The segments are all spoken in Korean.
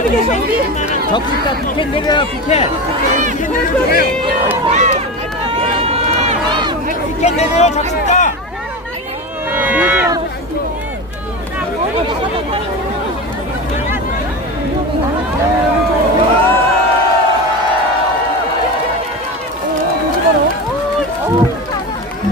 적십자 피켓 내려라 피켓 피켓 내려요 적십자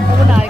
어머나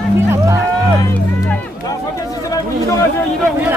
이거 큰일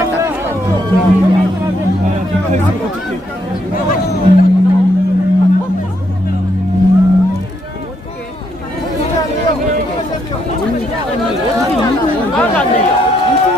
쓰지 말고 이동하세요 이동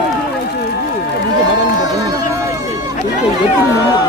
이동 하나도 안 내려 못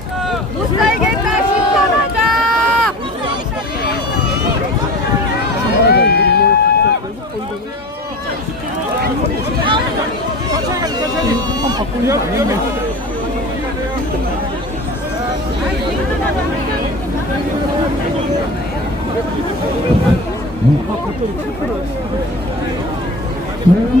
여러분,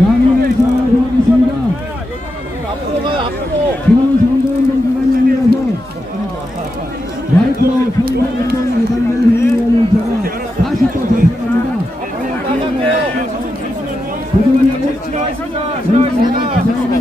양면에서 도와주십니다. 지금 선거운동 기간이 아니라서 마이크로 선거운동에 해당되는 행위를 제가 다시 또 접근합니다. 부족이 연구하는 기자회견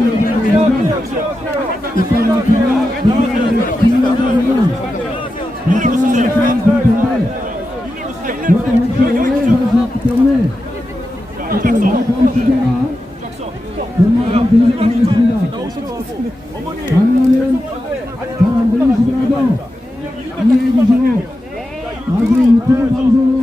예정입니다. 이따 마치고 기자회견을 진행하면 감사하는 말씀 드릴 텐데 이것도 혹시 오해를 하셨기 때문에 일단 마이크 시제가 전마감 드리도록 하겠습니다. 가능하면 잘 안 들리시더라도 이해해 주시고 나중에 유튜브 방송으로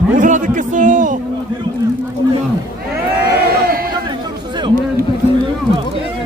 못 알아듣겠어요. 이해 부탁드리고요. 이해해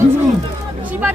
주시고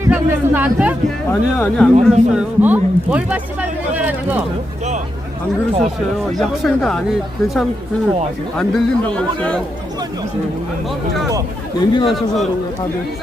시발이라고 그랬어 나한테? 아니요, 아니 안 그랬어요. 어? 뭘봐 시발 그래가지고. 안 그러셨어요. 이 학생도 아니 괜찮 그안 들린다고 했어요. 네. 예민하셔서 그런 거 다들.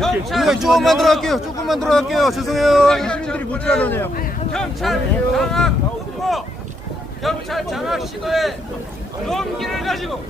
우리가 조금만 들어갈게요. 조금만 들어갈게요. 죄송해요. 시민들이 못 지나다녀요. 경찰 장악 후보 경찰 장악 시도에 용기를 가지고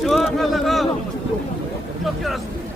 저항하다가 쫓겨났습니다.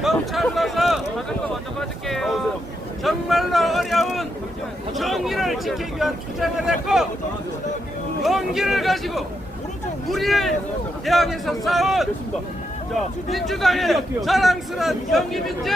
경찰로서 자전거 먼저 빠질게요. 정말로 어려운 정의를 지키기 위한 투쟁을 했고 용기를 가지고 우리를 대항해서 싸운 민주당의 자랑스러운 영입인재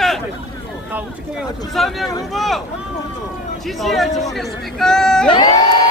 주사명 후보 지지해 주시겠습니까? 네!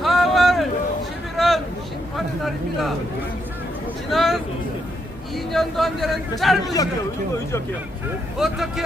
4월 10일은 심판의 날입니다. 지난 2년도 안 되는 짧은 시간 어떻게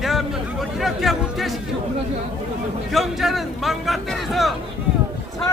대한민국을 이렇게 후퇴시키고 경제는 망가뜨려서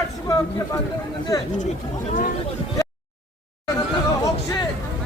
살 수가 없게 만들었는데 그러다가 혹시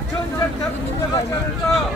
전쟁터로 들어가지 않을까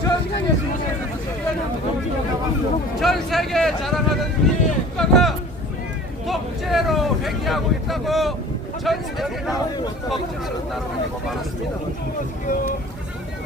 전, 전 세계에 자랑하는 이 국가가 독재로 회귀하고 있다고 전 세계가 나라가 되고 말았습니다.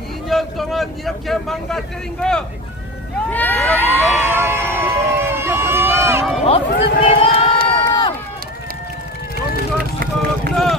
2년 동안 이렇게 망가뜨린 거 여러분 용서하시겠습니까? 없습니다. 용서할 수가 없다.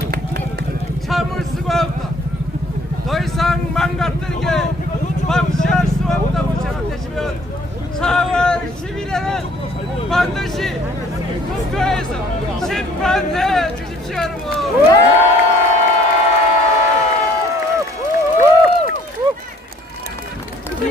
참을 수가 없다. 더 이상 망가뜨리게 방치할 수 없다고 생각되시면 4월 10일에는 반드시 국가에서 심판해 주십시오, 여러분.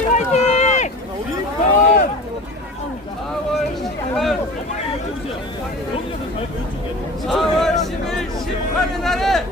화이팅! 4월 10일 심판의 날에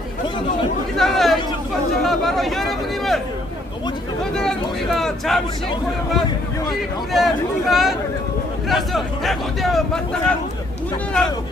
이 나라의 주권자가 바로 여러분임을 그들은 우리가 잠시 고용한 일꾼에 불과한 그래서 해고되어 마땅한 운운하고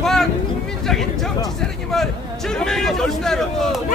과한 국민적인 정치 세력임을 증명해 줍시다 여러분.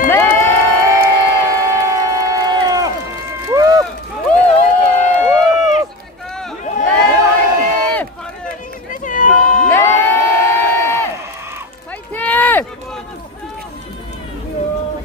파이팅!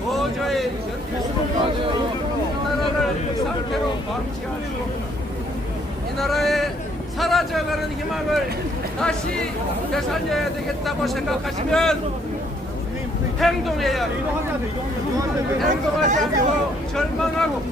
도저히 견딜 수 없어요. 이 나라를 상태로 방치하고 이 나라의 사라져가는 희망을 다시 되살려야 되겠다고 생각하시면 행동해야 합니다. 행동하지 않고 절망하고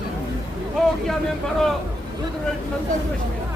포기하면 바로 그들을 던지는 것입니다.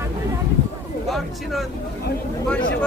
방치는 관심은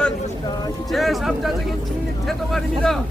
제3자적인 중립 태도가 아닙니다.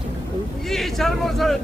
이 잘못을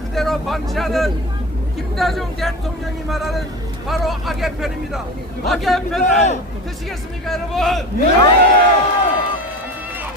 방치하는 김대중 대통령이 말하는 바로 악의 편입니다. 악의 편을 드시겠습니까, 여러분? 네!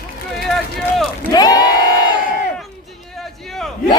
축구해야지요. 네! 응징해야지요. 네!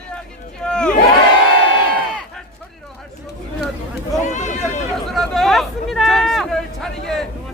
해야겠지요. 네! 처리로 할수 없으면 엉덩이를 들어서라도 맞습니다. 정신을 차리게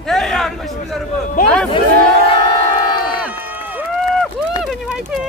해야 하는 것입니다, 여러분. 대표님 화이팅!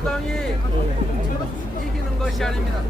민주당이 이기는 것이 아닙니다.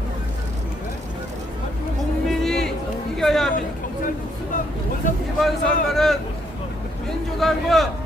국민이 이겨야 합니다. 이번 선거는 민주당과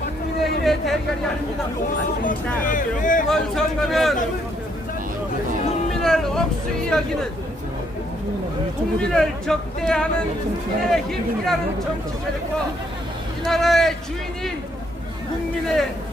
국민의힘의 대결이 아닙니다. 이번 선거는 국민을 억수히 여기는 국민을 적대하는 국민의 힘이라는 정치 세력과 이 나라의 주인인 국민의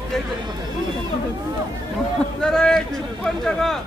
나라의 주권자가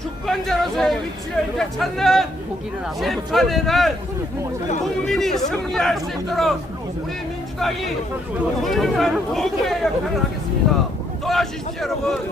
주권자로서의 위치를 되찾는 심판의 날 국민이 승리할 수 있도록 우리 민주당이 훌륭한 도구의 역할을 하겠습니다. 도와주십시오 여러분.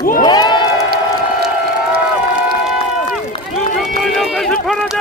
윤석열 정권 심판하자!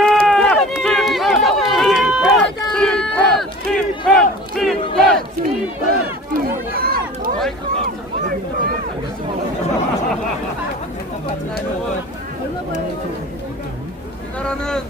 심판! 심판! 심판! 이 나라는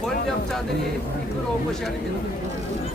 권력자들이 이끌어온 것이 아닙니다.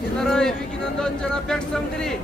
이 나라의 위기는 언제나 백성들이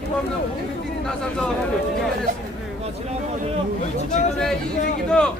힘없는 국민들이 나서서 해결했습니다. 지금의 이 위기도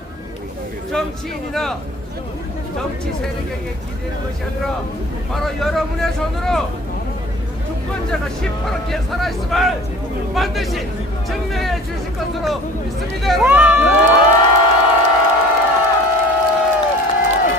정치인이나 정치 세력에게 기대는 것이 아니라 바로 여러분의 손으로 주권자가 시퍼렇게 살아있음을 반드시 증명해 주실 것으로 믿습니다 여러분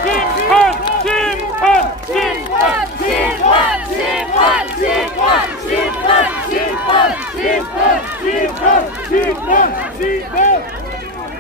심판! 심판! 심판! 심판! 심판! 심판! 심판! 심판! 심판! 심판! 심판!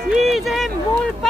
이제 몰빵!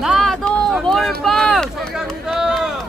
나도 몰빵! 소개합니다.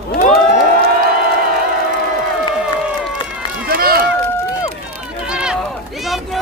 부자나!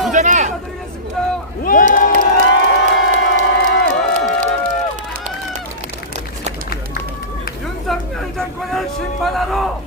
부자나! 드리겠습니다. 윤석열 정권을 심판하러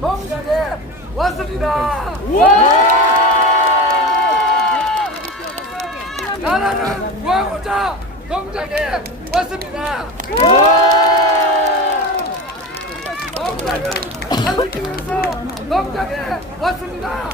농장에 왔습니다. 나라를 구하고자 농장에 왔습니다. 농장을 살리기 위해서 농장에 왔습니다.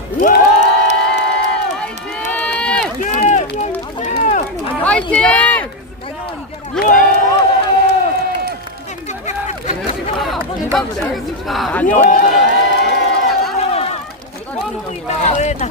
화이팅! 안녕. 화이팅! 화이팅!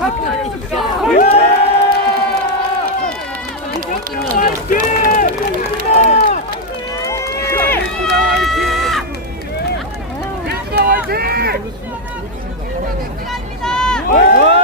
화이팅! 화이팅!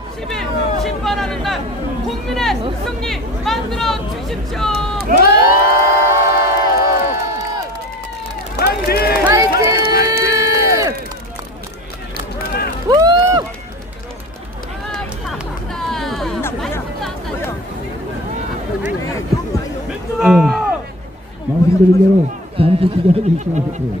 있어요.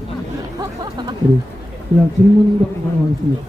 우리 그냥 질문으로 바로 하겠습니다.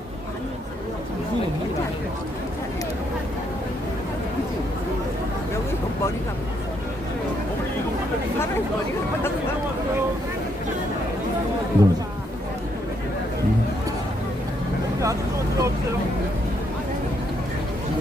네.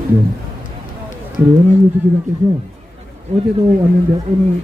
네. 우리 연합뉴스 기자께서 어제도 왔는데 오늘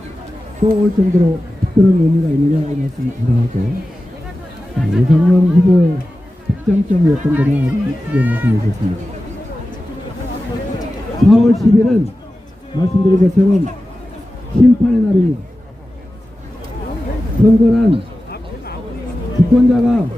또 올 정도로 특별한 의미가 있느냐 이 말씀 드려하고 유상현 후보의 특장점이 어떤 거냐 크게 말씀해 주셨습니다. 4월 10일은 말씀드린 것처럼 심판의 날입니다. 선거란 주권자가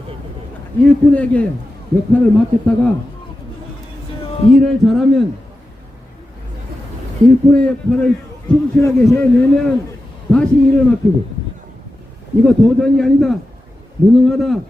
일꾼에게 역할을 맡겼다가 일을 잘하면 일꾼의 역할을 충실하게 해내면 다시 일을 맡기고 이거 도전이 아니다. 무능하다.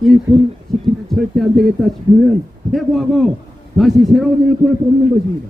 일꾼 시키면 절대 안 되겠다 싶으면 해고하고 다시 새로운 일꾼을 뽑는 것입니다.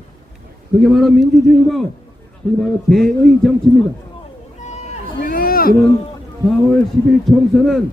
그게 바로 민주주의고 그게 바로 대의 정치입니다. 이번 4월 10일 총선은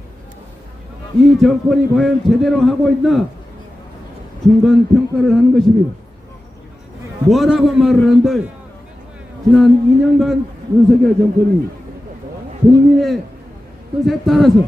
이 정권이 과연 제대로 하고 있나 중간 평가를 하는 것입니다. 뭐라고 말을 한들 지난 2년간 윤석열 정권이 국민의 뜻에 따라서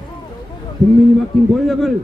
국민이 맡긴 권력을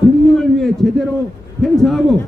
국민을 위해 제대로 행사하고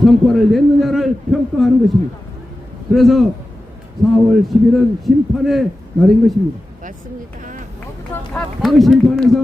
성과를 냈느냐를 평가하는 것입니다. 그래서 4월 10일은 심판의 날인 것입니다. 맞습니다. 그 심판에서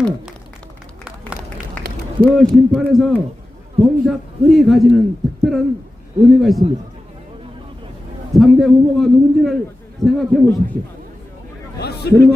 그 심판에서 동작을이 가지는 특별한 의미가 있습니다. 상대 후보가 누군지를 생각해 보십시오. 그리고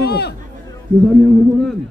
유사명 후보는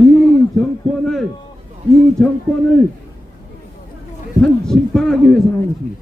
이 정권을 이 정권을 판, 심판하기 위해서 나온 것입니다.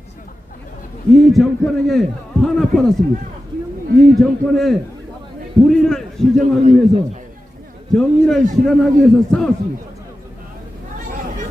이 정권에게 탄압받았습니다. 이 정권의 불의를 시정하기 위해서 정의를 실현하기 위해서 싸웠습니다.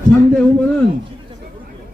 상대 후보는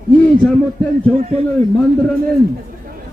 이 잘못된 정권을 만들어낸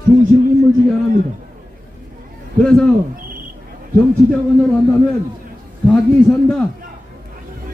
중심 인물 중에 하나입니다. 그래서 정치적 언어로 한다면 각이 선다,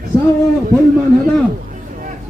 싸워 볼만하다,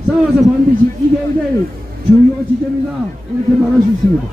싸워서 반드시 이겨야 될 중요 지점이다. 이렇게 말할 수 있습니다.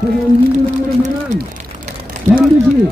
그래서 우리 민주당으로서는 반드시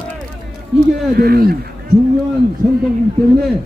이겨야 되는 중요한 선거이기 때문에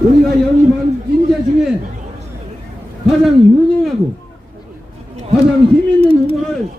우리가 영입한 인재 중에 가장 유능하고 가장 힘 있는 후보를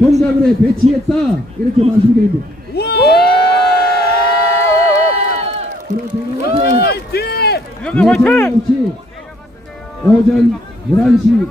동작을에 배치했다 이렇게 말씀드립니다. 그리고 제가 어제 없이 오전 11시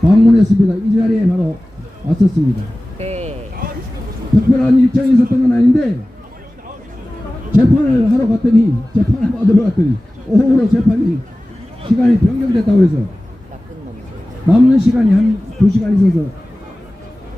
방문했습니다. 이 자리에 바로 왔었습니다. 네. 특별한 일정이 있었던 건 아닌데 재판을 하러 갔더니 재판을 받으러 갔더니 오후로 재판이 시간이 변경됐다고 해서. 남는 시간이 한 두 시간 있어서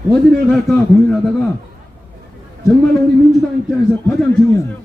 어디를 갈까 고민하다가 정말로 우리 민주당 입장에서 가장 중요한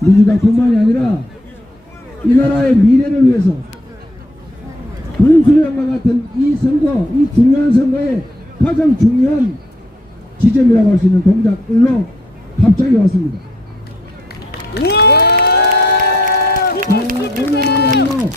민주당뿐만이 아니라 이 나라의 미래를 위해서 분수령과 같은 이 선거, 이 중요한 선거에 가장 중요한 지점이라고 할 수 있는 동작을로 갑자기 왔습니다. 아, 오늘만이 아니고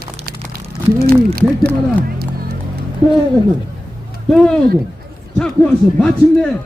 시간이 될 때마다 또 오고 또 오고 자꾸 와서 마침내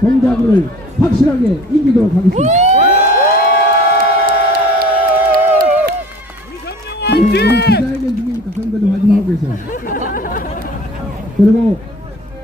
동작을 확실하게 이기도록 하겠습니다. 네, 우리 기자회견 중이니까 선거 좀 하지 말고 계세요. 그리고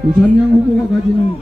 유산양 후보가 가지는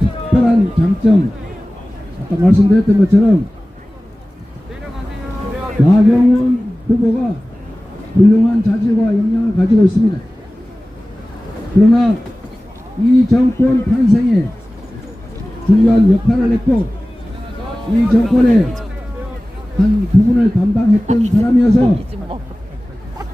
특별한 장점 아까 말씀드렸던 것처럼 나경원 후보가 훌륭한 자질과 역량을 가지고 있습니다. 그러나 이 정권 탄생에 중요한 역할을 했고 이 정권의 한 부분을 담당했던 사람이어서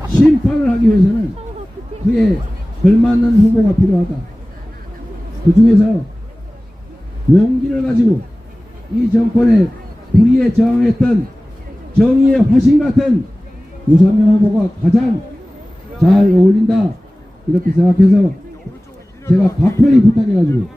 심판을 하기 위해서는 그에 걸맞는 후보가 필요하다. 그 중에서 용기를 가지고 이 정권의 불의에 저항했던 정의의 화신 같은 유상명 후보가 가장 잘 어울린다. 이렇게 생각해서 제가 각별히 부탁해가지고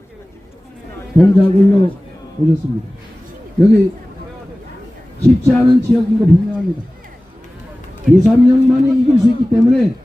동작을로 오셨습니다. 여기 쉽지 않은 지역인 거 분명합니다. 유삼영만이 이길 수 있기 때문에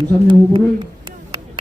유삼영 후보를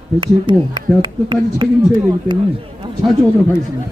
배치했고 제가 끝까지 책임져야 되기 때문에 자주 오도록 하겠습니다.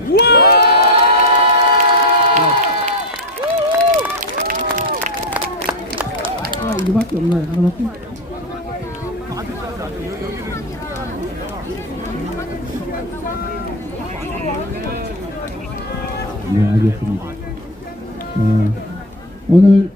아, 이거밖에 없나요? 하나밖에? 네, 알겠습니다. 어, 오늘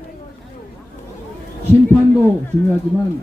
심판도 중요하지만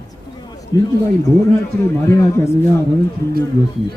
민주당이 뭘 할지를 말해야 하지 않느냐라는 질문이었습니다.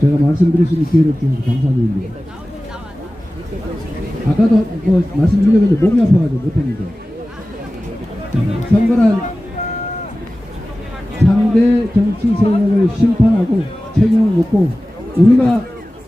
제가 말씀드릴 수 있는 기회를 주셔서 감사드립니다. 아까도 뭐 말씀드리려고 했는데 목이 아파가지고 못했는데 어, 선거란 상대 정치 세력을 심판하고 책임을 묻고 우리가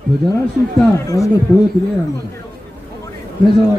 더 잘할 수 있다라는 걸 보여드려야 합니다. 그래서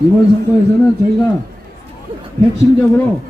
이번 선거에서는 저희가 핵심적으로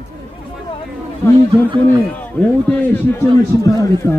이 정권의 5대 실정을 심판하겠다.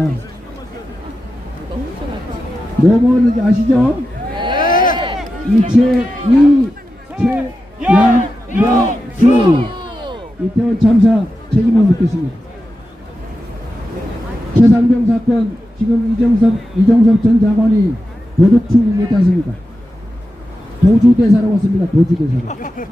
뭐 먹었는지 아시죠? 이채, 이, 채, 양, 명, 수. 이태원 참사 책임을 묻겠습니다. 최상병 사건, 지금 이정섭, 이정섭 전 장관이 도둑 출국했지 않습니까? 도주대사라고 했습니다. 도주대사로.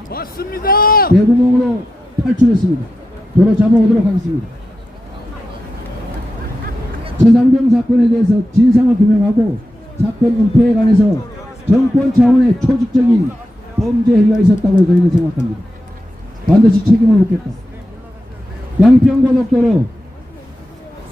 맞습니다. 대구멍으로 탈출했습니다. 도로 잡아오도록 하겠습니다. 최상병 사건에 대해서 진상을 규명하고 사건 은폐에 관해서 정권 차원의 조직적인 범죄 행위가 있었다고 저희는 생각합니다. 반드시 책임을 묻겠다. 양평고속도로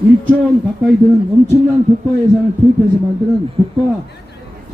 1조 원 가까이 드는 엄청난 국가 예산을 투입해서 만드는 국가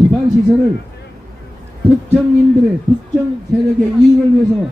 기반 시설을 특정인들의 특정 세력의 이익을 위해서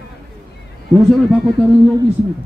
노선을 바꿨다는 의혹이 있습니다.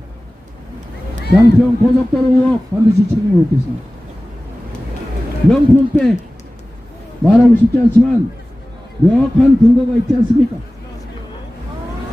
양평 고속도로 의혹 반드시 책임을 묻겠습니다. 명품백 말하고 싶지 않지만 명확한 근거가 있지 않습니까?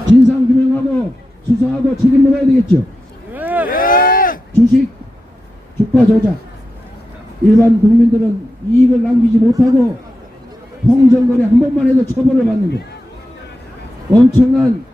진상 규명하고 수사하고 책임 물어야 되겠죠. 주식 주가 조작 일반 국민들은 이익을 남기지 못하고 통정거래 한 번만 해도 처벌을 받는데 엄청난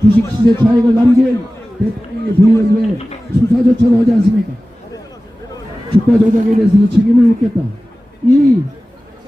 주식 시세 차익을 남긴 대통령의 부인을 왜 수사조차도 하지 않습니까? 주가 조작에 대해서도 책임을 묻겠다. 이,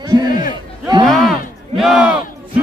채, 양, 명, 수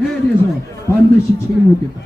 에 대해서 반드시 책임을 묻겠다.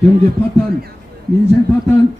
경제 파탄, 민생 파탄,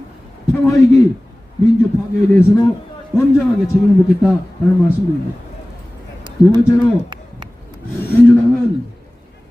평화위기, 민주 파괴에 대해서도 엄정하게 책임을 묻겠다라는 말씀드립니다. 두 번째로 민주당은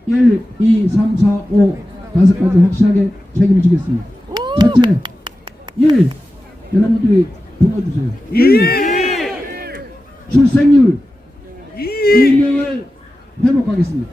1, 2, 3, 4, 5 다섯 가지 확실하게 책임지겠습니다. 첫째, 1. 여러분들이 불러주세요. 1. 출생률 2명을 회복하겠습니다.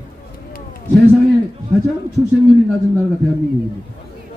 세상에 가장 출생률이 낮은 나라가 대한민국입니다.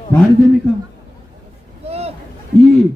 말이 됩니까? 2.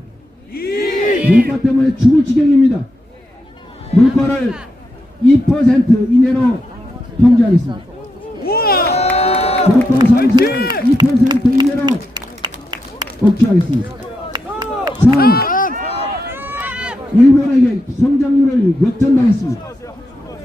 물가 때문에 죽을 지경입니다. 물가를 2% 이내로 통제하겠습니다. 물가 상승을 2% 이내로 억제하겠습니다. 3. 일본에게 성장률을 역전당했습니다.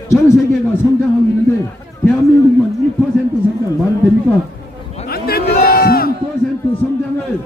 전 세계가 성장하고 있는데 대한민국만 1% 성장 말이 됩니까? 안 됩니다. 3% 성장을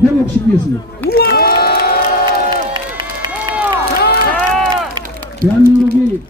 회복시키겠습니다. 대한민국이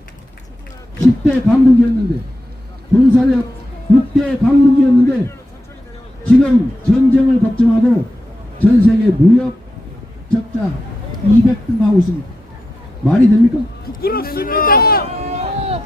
10대 강국이었는데 군사력 6대 강국이었는데 지금 전쟁을 걱정하고 전 세계 무역 적자 200등 하고 있습니다. 말이 됩니까? 부끄럽습니다.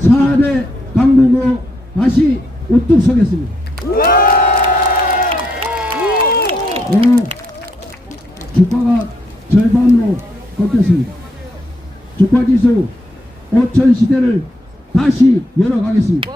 4대 강국으로 다시 우뚝 서겠습니다. 오늘 주가가 절반으로 꺾였습니다. 주가지수 5천 시대를 다시 열어가겠습니다.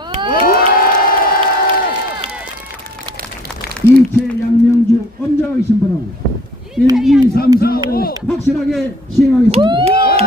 이채 양명주 엄정하게 심판하고 1, 2, 3, 4, 5 확실하게 시행하겠습니다.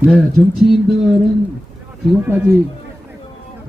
네, 정치인들은 지금까지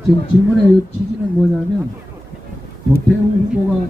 지금 질문의 요 취지는 뭐냐면 도태우 후보가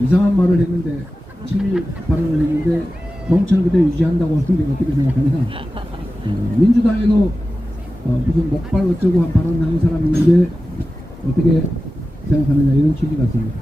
이상한 말을 했는데 친일 발언을 했는데 정치는 그대로 유지한다고 하는데 어떻게 생각하냐? 어, 민주당에도 어, 무슨 목발 어쩌고 한 발언을 한 사람이 있는데 어떻게 생각하느냐 이런 취지 같습니다.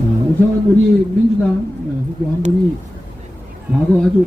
어, 우선 우리 민주당 어, 후보 한 분이 과거 아주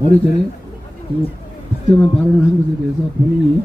오래전에 그 특정한 발언을 한 것에 대해서 본인이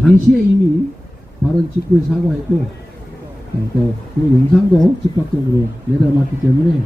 당시에 이미 발언 직후에 사과했고 어, 또그 영상도 즉각적으로 내려놨기 때문에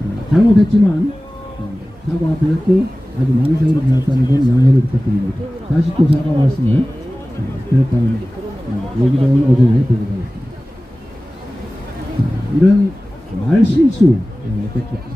어, 잘못했지만 어, 사과드렸고 아주 많은 세월이 지났다는 건 양해를 부탁드립니다. 다시 또 사과 말씀을 어, 드렸다는 어, 얘기를 오늘 오전에 보고 가겠습니다. 어, 이런 말 실수, 어, 또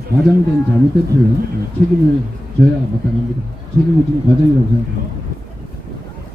과장된 잘못된 표현 어, 책임을 져야 마땅합니다. 책임을 지는 과정이라고 생각합니다.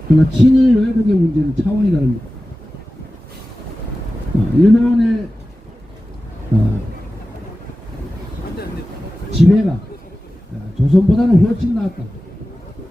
그러나 친일 외국의 문제는 차원이 다릅니다. 어, 일본의 어, 지배가 어, 조선보다는 훨씬 나았다.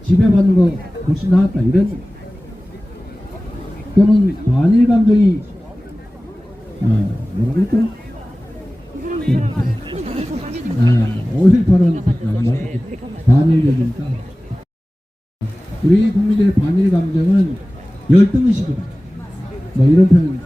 지배받는 거 훨씬 나았다. 이런 또는 반일 감정이 어, 뭐라 그랬 더라? 아, 5.18은 반일적이니까 우리 국민들의 반일 감정은 열등의식이다. 뭐 이런 표현.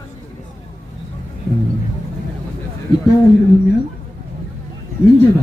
어, 이또 이름이면 인재다.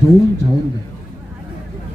좋은 자원이다.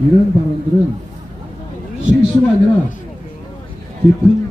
이런 발언들은 실수가 아니라 깊은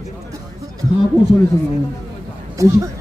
사고 속에서 나온 의식.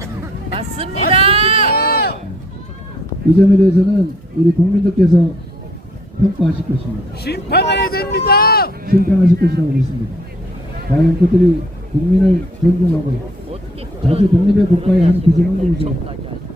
이 점에 대해서는 우리 국민들께서 평가하실 것입니다. 심판해야 됩니다. 심판하실 것이라고 믿습니다. 과연 그들이 국민을 존중하고 자주 독립의 국가의 한 기준으로서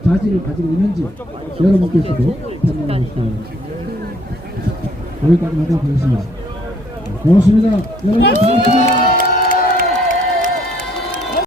자질을 가지고 있는지 여러분께서도 판단해 주시기. 여기까지 하도록 하겠습니다. 고맙습니다. 여러분 고맙습니다.